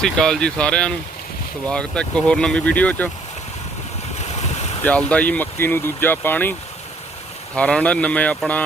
ਸਤਿ ਸ਼੍ਰੀ ਅਕਾਲ ਜੀ ਸਾਰਿਆਂ ਨੂੰ। ਸਵਾਗਤ ਹੈ ਇੱਕ ਹੋਰ ਨਵੀਂ ਵੀਡੀਓ 'ਚ। ਚੱਲਦਾ ਜੀ ਮੱਕੀ ਨੂੰ ਦੂਜਾ ਪਾਣੀ। 1899 ਆਪਣਾ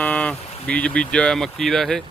ਬੀਜ ਬੀਜਿਆ ਹੋਇਆ ਮੱਕੀ ਦਾ ਇਹ।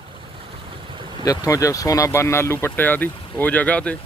ਜਿੱਥੋਂ ਚ ਸੋਨਾ ਬੰਨ ਆਲੂ ਪੱਟਿਆ ਦੀ, ਉਹ ਜਗ੍ਹਾ ਤੇ।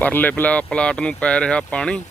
ਪਰਲੇ ਪਲਾ, ਪਲਾਟ ਨੂੰ ਪੈ ਰਿਹਾ ਪਾਣੀ।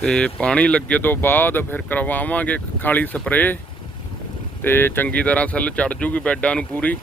ਤੇ ਪਾਣੀ ਲੱਗੇ ਤੋਂ ਬਾਅਦ ਫਿਰ ਕਰਵਾਵਾਂਗੇ ਖਾਲੀ ਸਪਰੇਅ। ਤੇ ਚੰਗੀ ਤਰ੍ਹਾਂ ਸੈੱਲ ਚੜ ਜੂਗੀ ਬੈੱਡਾਂ ਨੂੰ ਪੂਰੀ।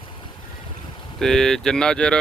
ਤੇ ਜਿੰਨਾ ਚਿਰ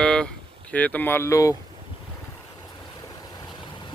ਖੇਤ ਮੰਨ ਲਓ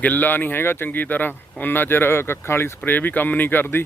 ਗਿੱਲਾ ਨਹੀਂ ਹੈਗਾ ਚੰਗੀ ਤਰ੍ਹਾਂ ਉਹਨਾਂ ਚਿਰ ਕੱਖਾਂ ਵਾਲੀ ਸਪਰੇਅ ਵੀ ਕੰਮ ਨਹੀਂ ਕਰਦੀ।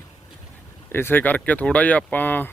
ਇਸੇ ਕਰਕੇ ਥੋੜਾ ਜਿਹਾ ਆਪਾਂ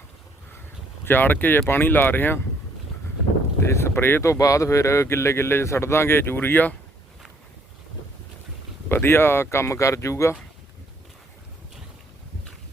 ਚਾੜ ਕੇ ਜੇ ਪਾਣੀ ਲਾ ਰਹੇ ਹਾਂ ਤੇ ਸਪਰੇਅ ਤੋਂ ਬਾਅਦ ਫਿਰ ਗਿੱਲੇ ਗਿੱਲੇ 'ਚ ਸੜ ਦਾਂਗੇ ਯੂਰੀਆ। ਵਧੀਆ ਕੰਮ ਕਰ ਜੂਗਾ।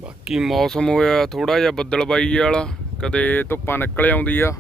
ਬਾਕੀ ਮੌਸਮ ਹੋਇਆ ਥੋੜਾ ਜਿਹਾ ਬੱਦਲਬਾਈ ਵਾਲਾ, ਕਦੇ ਧੁੱਪਾਂ ਨਿਕਲ ਆਉਂਦੀ ਆ।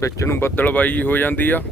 ਵਿੱਚ ਨੂੰ ਬੱਦਲਬਾਈ ਹੋ ਜਾਂਦੀ ਆ।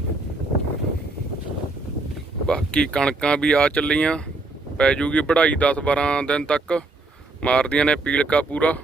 ਬਾਕੀ ਕਣਕਾਂ ਵੀ ਆ ਚੱਲੀਆਂ। ਪੈ ਜੂਗੀ ਵਢਾਈ 10 12 ਦਿਨ ਤੱਕ। ਮਾਰਦੀਆਂ ਨੇ ਪੀਲਕਾ ਪੂਰਾ।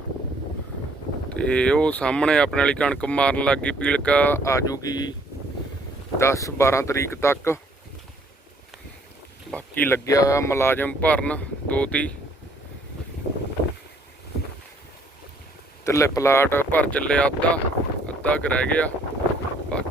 ਤੇ ਉਹ ਸਾਹਮਣੇ ਆਪਣੇ ਵਾਲੀ ਕਣਕ ਮਾਰਨ ਲੱਗੀ ਪੀਲਕਾ ਆ ਜੂਗੀ 10 12 ਤਰੀਕ ਤੱਕ। ਬਾਕੀ ਲੱਗਿਆ ਹੋਇਆ ਮੁਲਾਜ਼ਮ ਭਰਨ ਦੋ ਤੀ ਤਿੱਲੇ ਪਲਾਟ ਭਰ ਚੱਲਿਆ ਅੱਧਾ। ਅੱਧਾ ਕੁ ਰਹਿ ਗਿਆ।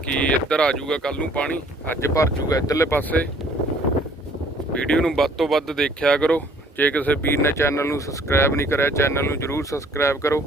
ਬਾਕੀ ਇੱਧਰ ਆ ਜਾਊਗਾ ਕੱਲ ਨੂੰ ਪਾਣੀ, ਅੱਜ ਭਰ ਜੂਗਾ ਇੱਧਰਲੇ ਪਾਸੇ। ਵੀਡੀਓ ਨੂੰ ਵੱਧ ਤੋਂ ਵੱਧ ਦੇਖਿਆ ਕਰੋ। ਜੇ ਕਿਸੇ ਵੀਰ ਨੇ ਚੈਨਲ ਨੂੰ ਸਬਸਕ੍ਰਾਈਬ ਨਹੀਂ ਕਰਿਆ, ਚੈਨਲ ਨੂੰ ਜਰੂਰ ਸਬਸਕ੍ਰਾਈਬ ਕਰੋ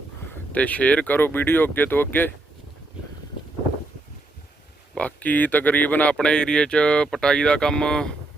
ਤੇ ਸ਼ੇਅਰ ਕਰੋ ਵੀਡੀਓ ਅੱਗੇ ਤੋਂ ਅੱਗੇ। ਬਾਕੀ ਤਕਰੀਬਨ ਆਪਣੇ ਏਰੀਏ 'ਚ ਪਟਾਈ ਦਾ ਕੰਮ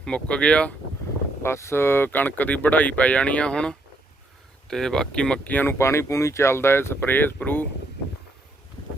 ਮੁੱਕ ਗਿਆ। ਬਸ ਕਣਕ ਦੀ ਵਢਾਈ ਪੈ ਜਾਣੀ ਆ ਹੁਣ। ਤੇ ਬਾਕੀ ਮੱਕੀਆਂ ਨੂੰ ਪਾਣੀ ਪੂਣੀ ਚੱਲਦਾ ਹੈ ਸਪਰੇਅ ਸਪਰੂ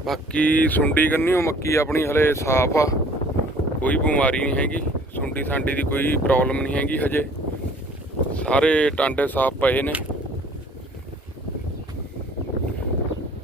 ਬਾਕੀ ਸੁੰਡੀ ਕੰਨੀਓ ਮੱਕੀ ਆਪਣੀ ਹਲੇ ਸਾਫ਼ ਆ, ਕੋਈ ਬਿਮਾਰੀ ਨਹੀਂ ਹੈਗੀ, ਸੁੰਡੀ ਸਾਂਡੀ ਦੀ ਕੋਈ ਪ੍ਰੋਬਲਮ ਨਹੀਂ ਹੈਗੀ ਹਜੇ। ਸਾਰੇ ਟਾਂਡੇ ਸਾਫ਼ ਪਏ ਨੇ।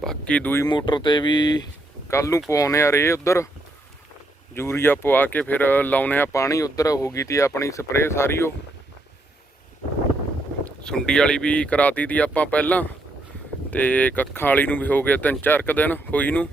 ਬਾਕੀ ਦੂਈ ਮੋਟਰ ਤੇ ਵੀ ਕੱਲ ਨੂੰ ਪਵਾਉਣੇ ਆ ਰੇ ਉਧਰ। ਯੂਰੀਆ ਪਵਾ ਕੇ ਫਿਰ ਲਾਉਣੇ ਆ ਪਾਣੀ, ਉਧਰ ਹੋ ਗਈ ਤੀ ਆਪਣੀ ਸਪਰੇਅ ਸਾਰੀ ਉਹ। ਸੁੰਡੀ ਵਾਲੀ ਵੀ ਕਰਾਤੀ ਤੀ ਆਪਾਂ ਪਹਿਲਾਂ। ਤੇ ਕੱਖਾਂ ਵਾਲੀ ਨੂੰ ਵੀ ਹੋ ਗਿਆ ਤਿੰਨ ਚਾਰ ਕ ਦਿਨ, ਹੋਈ ਨੂੰ।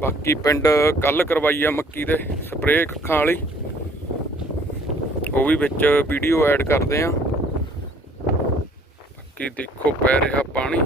ਬਾਕੀ ਪਿੰਡ ਕੱਲ ਕਰਵਾਈ ਆ ਮੱਕੀ ਦੇ ਸਪਰੇਅ ਕੱਖਾਂ ਵਾਲੀ। ਉਹ ਵੀ ਵਿੱਚ ਵੀਡੀਓ ਐਡ ਕਰਦੇ ਆ। ਬਾਕੀ ਦੇਖੋ ਪੈ ਰਿਹਾ ਪਾਣੀ।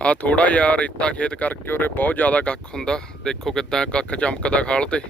ਆ ਥੋੜਾ ਜਿਹਾ ਰੇਤਾ ਖੇਤ ਕਰਕੇ ਉਰੇ ਬਹੁਤ ਜ਼ਿਆਦਾ ਕੱਖ ਹੁੰਦਾ। ਦੇਖੋ ਕਿਦਾਂ ਕੱਖ ਚਮਕਦਾ ਖਾਲ ਤੇ।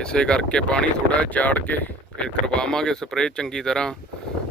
ਇਸੇ ਕਰਕੇ ਪਾਣੀ ਥੋੜਾ ਚਾੜ ਕੇ ਫਿਰ ਕਰਵਾਵਾਂਗੇ ਸਪਰੇਅ ਚੰਗੀ ਤਰ੍ਹਾਂ,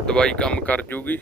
ਦਵਾਈ ਕੰਮ ਕਰ ਜੂਗੀ।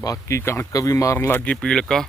ਬਾਕੀ ਕਣਕ ਵੀ ਮਾਰਨ ਲੱਗੀ ਪੀਲਕਾ।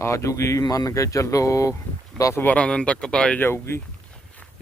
ਆ ਜੂਗੀ, ਮੰਨ ਕੇ ਚੱਲੋ 10 12 ਦਿਨ ਤੱਕ ਤਾਂ ਆਏ ਜਾਊਗੀ।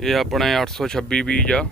ਇਹ ਆਪਣੇ 826 ਬੀਜ ਆ।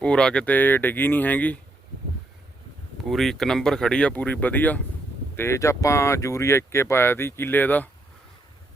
ਪੂਰਾ ਕਿਤੇ ਡਿੱਗੀ ਨਹੀਂ ਹੈਗੀ। ਪੂਰੀ ਇੱਕ ਨੰਬਰ ਖੜੀ ਆ, ਪੂਰੀ ਵਧੀਆ। ਤੇ ਚ ਆਪਾਂ ਯੂਰੀਆ ਇੱਕੇ ਪਾਇਆ ਸੀ ਕਿੱਲੇ ਦਾ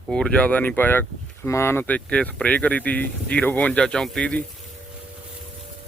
ਹੋਰ ਜ਼ਿਆਦਾ ਨਹੀਂ ਪਾਇਆ। ਸਮਾਨ ਤੇ ਇੱਕੇ ਸਪਰੇਅ ਕਰੀ ਤੀ 052 34 ਦੀ।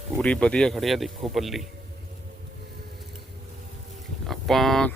ਪੂਰੀ ਵਧੀਆ ਖੜਿਆ ਦੇਖੋ ਪੱਲੀ। ਆਪਾਂ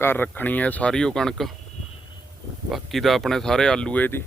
ਘਰ ਰੱਖਣੀ ਹੈ ਸਾਰੀ ਉਹ ਕਣਕ। ਬਾਕੀ ਤਾਂ ਆਪਣੇ ਸਾਰੇ ਆਲੂ ਇਹਦੀ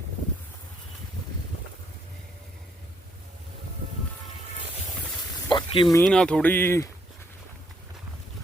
ਬਾਕੀ ਮੀਂਹ ਨਾਲ ਥੋੜੀ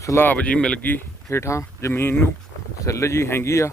ਸਲਾਬ ਜੀ ਮਿਲ ਗਈ ਹੇਠਾਂ ਜ਼ਮੀਨ ਨੂੰ। ਸਿੱਲ ਜੀ ਹੈਗੀ ਆ।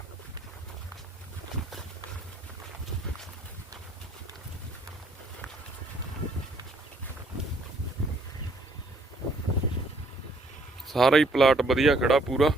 ਸਾਰਾ ਹੀ ਪਲਾਟ ਵਧੀਆ ਖੜਾ ਪੂਰਾ।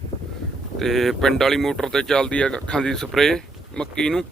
ਤੇ ਪਿੰਡ ਵਾਲੀ ਮੋਟਰ ਤੇ ਚੱਲਦੀ ਹੈ ਅੱਖਾਂ ਦੀ ਸਪਰੇਅ, ਮੱਕੀ ਨੂੰ।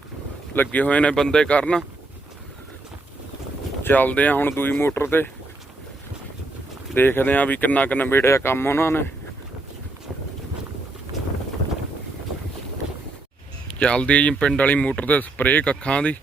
ਲੱਗੇ ਹੋਏ ਨੇ ਬੰਦੇ ਕਰਨ। ਚੱਲਦੇ ਆ ਹੁਣ ਦੂਈ ਮੋਟਰ ਤੇ। ਦੇਖਦੇ ਆ ਵੀ ਕਿੰਨਾ ਕਿੰਨਾ ਵੇੜਿਆ ਕੰਮ ਉਹਨਾਂ ਨੇ। ਚੱਲਦੀ ਜੀ ਪਿੰਡ ਵਾਲੀ ਮੋਟਰ ਤੇ ਸਪਰੇਅ ਕੱਖਾਂ ਦੀ।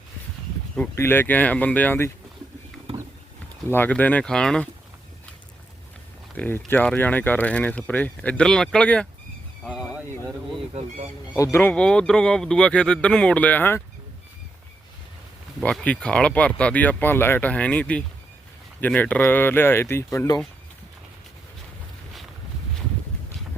ਰੋਟੀ ਲੈ ਕੇ ਆਏ ਆ ਬੰਦਿਆਂ ਦੀ। ਲੱਗਦੇ ਨੇ ਖਾਣ। ਤੇ ਚਾਰ ਜਾਣੇ ਕਰ ਰਹੇ ਨੇ ਸਪਰੇ ਇੱਧਰ ਨਿਕਲ ਗਿਆ। ਹਾਂ ਇੱਧਰ ਵੀ ਨਿਕਲਦਾ ਉਧਰੋਂ ਉਹ ਉਧਰੋਂ ਦੂਆ ਖੇਤ ਇੱਧਰ ਨੂੰ ਮੋੜ ਲਿਆ ਹੈ। ਬਾਕੀ ਖਾਲ ਭਰਤਾ ਦੀ ਆਪਾਂ ਲਾਈਟ ਹੈ ਨਹੀਂ ਦੀ ਜਨਰੇਟਰ ਲਿਆਏ ਤੀ ਪਿੰਡੋਂ।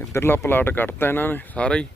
ਇਧਰਲਾ ਪਲਾਟ ਕੱਟਤਾ ਇਹਨਾਂ ਨੇ ਸਾਰਾ ਹੀ।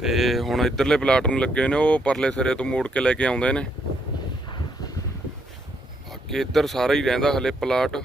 ਤੇ ਹੁਣ ਇੱਧਰਲੇ ਪਲਾਟ ਨੂੰ ਲੱਗੇ ਨੇ ਉਹ ਪਰਲੇ ਸਿਰੇ ਤੋਂ ਮੋੜ ਕੇ ਲੈ ਕੇ ਆਉਂਦੇ ਨੇ। ਬਾਕੀ ਇਧਰ ਸਾਰਾ ਹੀ ਰਹਿੰਦਾ ਹਲੇ ਪਲਾਟ।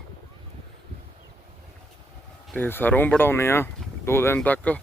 ਤੇ ਸਰੋਂ ਵਢਾਉਨੇ ਆ, ਦੋ ਦਿਨ ਤੱਕ।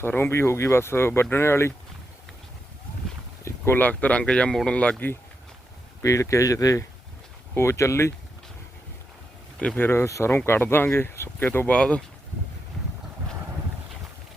ਸਰੋਂ ਵੀ ਹੋ ਗਈ ਬਸ ਵੱਢਣੇ ਵਾਲੀ। ਇੱਕੋ ਲਖਤ ਰੰਗ ਜਾਂ ਮੋੜਨ ਲੱਗ ਗਈ। ਪੀੜ ਕੇ ਜਿੱਤੇ ਹੋ ਚੱਲੀ। ਤੇ ਫਿਰ ਸਰੋਂ ਕੱਢ ਦਾਂਗੇ ਸੁੱਕੇ ਤੋਂ ਬਾਅਦ।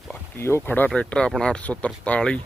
ਬਾਕੀ ਉਹ ਖੜਾ ਟਰੈਕਟਰ ਆਪਣਾ 843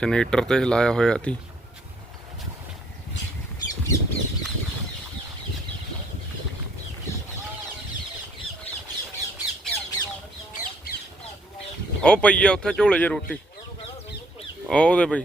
ਜਨਰੇਟਰ ਤੇ ਲਾਇਆ ਹੋਇਆ ਸੀ। ਉਹ ਪਈ ਆ ਉੱਥੇ ਝੋਲੇ 'ਚ ਰੋਟੀ। ਉਹ ਉਹਦੇ ਬਈ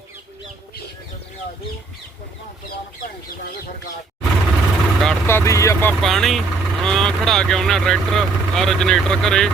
ਕੱਢਤਾ ਦੀ ਆਪਾਂ ਪਾਣੀ ਹੁਣ ਖੜਾ ਕੇ ਆਉਣਾ ਟਰੈਕਟਰ ਆ ਜਨਰੇਟਰ ਘਰੇ।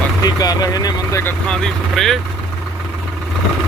ਬਾਕੀ ਕਰ ਰਹੇ ਨੇ ਬੰਦੇ ਕੱਖਾਂ ਦੀ ਸਪਰੇ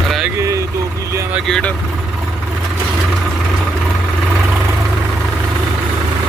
ਰਹਿ ਗਏ 2 ਕਿੱਲਿਆਂ ਦਾ ਗੇਟ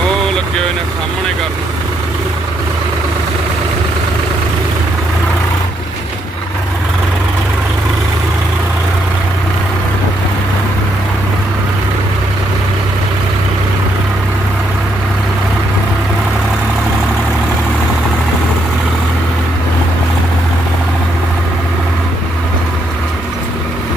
ਉਹ ਲੱਗੇ ਹੋਏ ਨੇ ਸਾਹਮਣੇ ਕਰਨ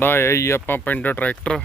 ਖੜਾ ਹੈ ਆਪਾਂ ਪਿੰਡ ਟਰੈਕਟਰ।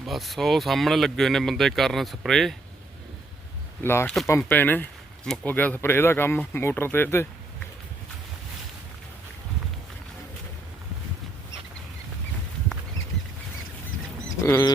ਬਸ ਉਹ ਸਾਹਮਣੇ ਲੱਗੇ ਨੇ ਬੰਦੇ ਕਰਨ ਸਪਰੇ ਲਾਸਟ ਪੰਪੇ ਨੇ, ਮੁੱਕ ਗਿਆ ਸਪਰੇ ਦਾ ਕੰਮ ਮੋਟਰ ਤੇ ਤੇ।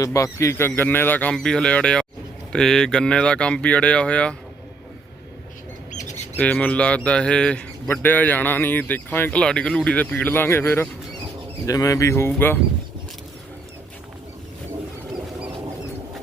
ਬਾਕੀ ਗੰਨੇ ਦਾ ਕੰਮ ਵੀ ਹਲੇ ਅੜਿਆ, ਤੇ ਗੰਨੇ ਦਾ ਕੰਮ ਵੀ ਅੜਿਆ ਹੋਇਆ। ਤੇ ਮੈਨੂੰ ਲੱਗਦਾ ਇਹ ਵੱਡਿਆ ਜਾਣਾ ਨਹੀਂ, ਦੇਖਾਂਗੇ ਕਲਾੜੀ ਕਲੂੜੀ ਤੇ ਪੀੜ ਲਾਂਗੇ ਫਿਰ। ਜਿਵੇਂ ਵੀ ਹੋਊਗਾ।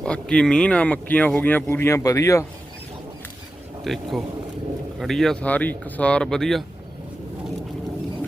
ਬਾਕੀ ਮੀਂਹ ਨਾਲ ਮੱਕੀਆਂ ਹੋ ਗਈਆਂ ਪੂਰੀਆਂ ਵਧੀਆ। ਦੇਖੋ, ਖੜੀ ਆ ਸਾਰੀ ਕਸਾਰ ਵਧੀਆ।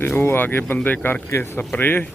ਤੇ ਉਹ ਆ ਗਏ ਬੰਦੇ ਕਰਕੇ ਸਪਰੇ।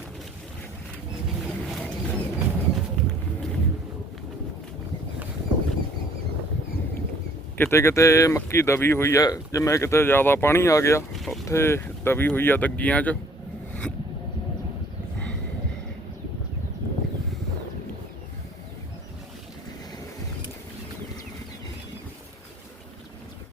ਕਿਤੇ ਕਿਤੇ ਮੱਕੀ ਦਬੀ ਹੋਈ ਆ, ਜਿਵੇਂ ਕਿਤੇ ਜ਼ਿਆਦਾ ਪਾਣੀ ਆ ਗਿਆ, ਉੱਥੇ ਦਬੀ ਹੋਈ ਆ ਦੱਗੀਆਂ 'ਚ।